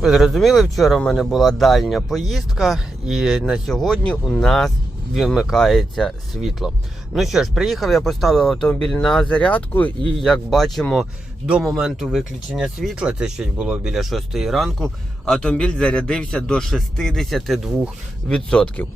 Ви зрозуміли, вчора в мене була дальня поїздка, і на сьогодні у нас вимикається світло. Ну що ж, приїхав, я поставив автомобіль на зарядку, і як бачимо, до моменту виключення світла, це щось було біля 6 ранку, автомобіль зарядився до 62%.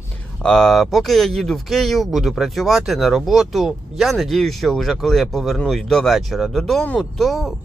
А, поки я їду в Київ, буду працювати на роботу. Я надію, що вже коли я повернусь до вечора додому, то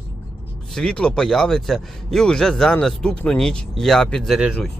світло появиться і вже за наступну ніч я підзаряджусь.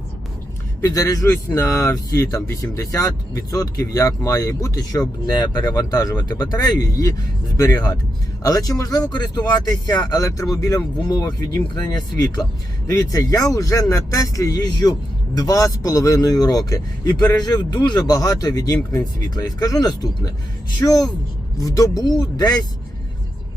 Підзаряджусь на всі там 80%, як має бути, щоб не перевантажувати батарею і її зберігати. Але чи можливо користуватися електромобілем в умовах відімкнення світла? Дивіться, я вже на Теслі їжджу два з половиною роки і пережив дуже багато відімкнень світла. І скажу наступне: що в добу десь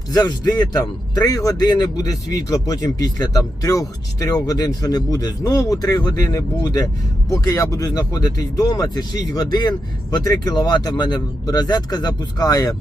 завжди там 3 години буде світло, потім після там 3-4 годин, що не буде, знову 3 години буде. Поки я буду знаходитись вдома, це 6 годин, по 3 кВт в мене розетка запускає.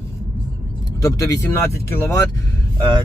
Тобто 18 кВт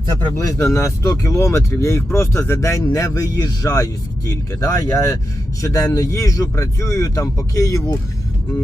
це приблизно на 100 км. Я їх просто за день не виїжджаю стільки. Да? Я щоденно їжджу, працюю там по Києву.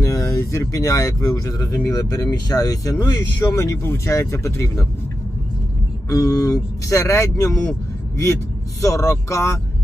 е, З Ірпеня, як ви вже зрозуміли, переміщаюся. Ну і що мені виходить потрібно? В середньому від 40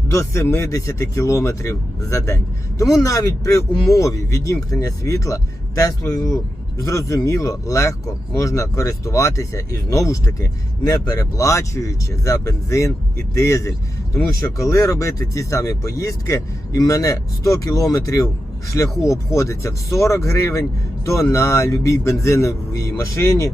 до 70 кілометрів за день. Тому навіть при умові відімкнення світла Теслою зрозуміло, легко можна користуватися і знову ж таки не переплачуючи за бензин і дизель. Тому що коли робити ці самі поїздки, і в мене 100 кілометрів шляху обходиться в 40 гривень, то на любій бензиновій машині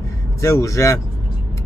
це вже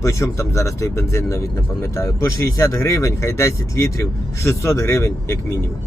по чому там зараз той бензин навіть не пам'ятаю. По 60 гривень, хай 10 літрів, 600 гривень як мінімум.